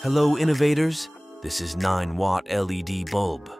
Hello innovators, this is 9 watt LED bulb.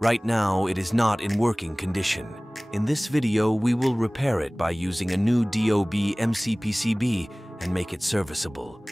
Right now it is not in working condition. In this video we will repair it by using a new DOB MCPCB and make it serviceable.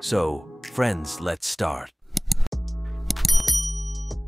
So, friends, let's start.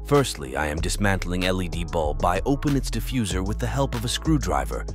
Firstly, I am dismantling LED bulb by open its diffuser with the help of a screwdriver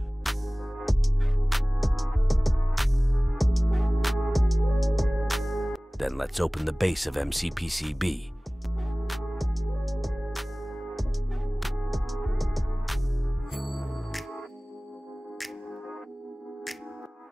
Then let's open the base of MCPCB.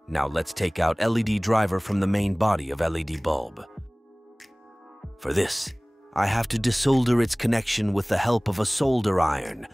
Now let's take out LED driver from the main body of LED bulb. For this, I have to desolder its connection with the help of a solder iron.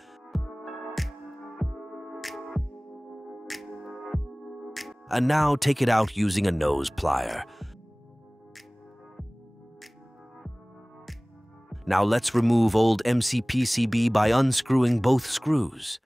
And now take it out using a nose plier. Now let's remove old MCPCB by unscrewing both screws.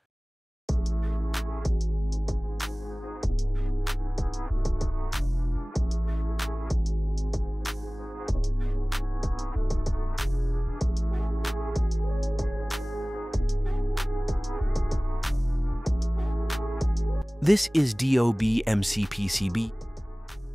This is DOB MCPCB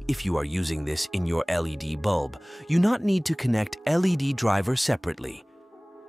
if you are using this in your LED bulb, you not need to connect LED driver separately.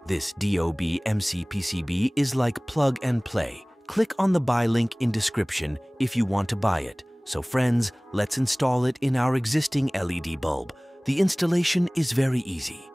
This DOB MCPCB is like plug and play. Click on the buy link in description if you want to buy it. So friends, let's install it in our existing LED bulb. The installation is very easy.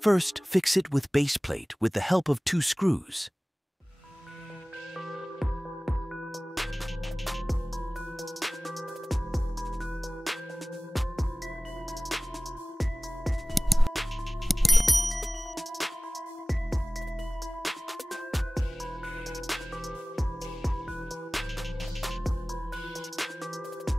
First, fix it with base plate with the help of two screws.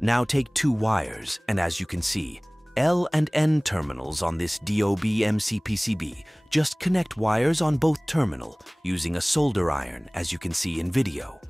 Now take two wires, and as you can see, L and N terminals on this DOB MCPCB. Just connect wires on both terminal using a solder iron as you can see in video.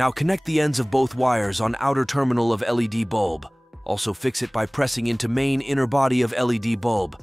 Now connect the ends of both wires on outer terminal of LED bulb. Also fix it by pressing into main inner body of LED bulb.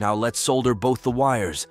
Now let's solder both the wires.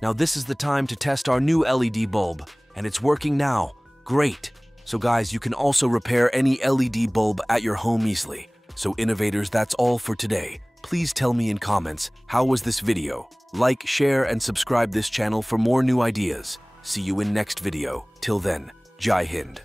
Now this is the time to test our new LED bulb, and it's working now. Great! So guys, you can also repair any LED bulb at your home easily. So innovators, that's all for today. Please tell me in comments, how was this video? Like, share, and subscribe this channel for more new ideas. See you in next video. Till then, Jai Hind.